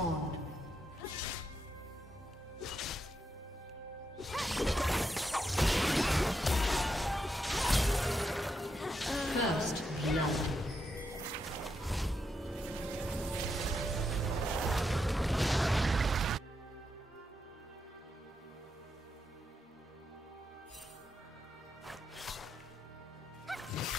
spawned.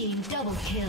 Team double kill.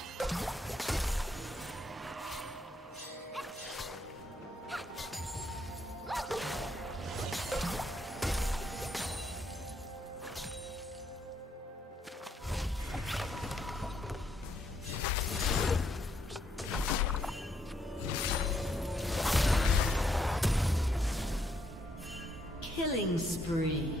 Killing spree.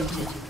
Executed.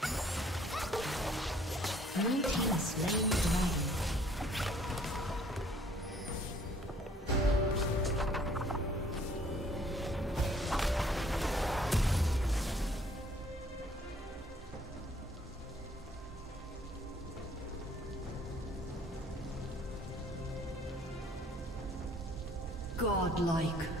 Godlike.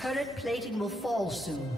Turret plating will fall soon.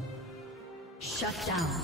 Shut down.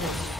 Thank you.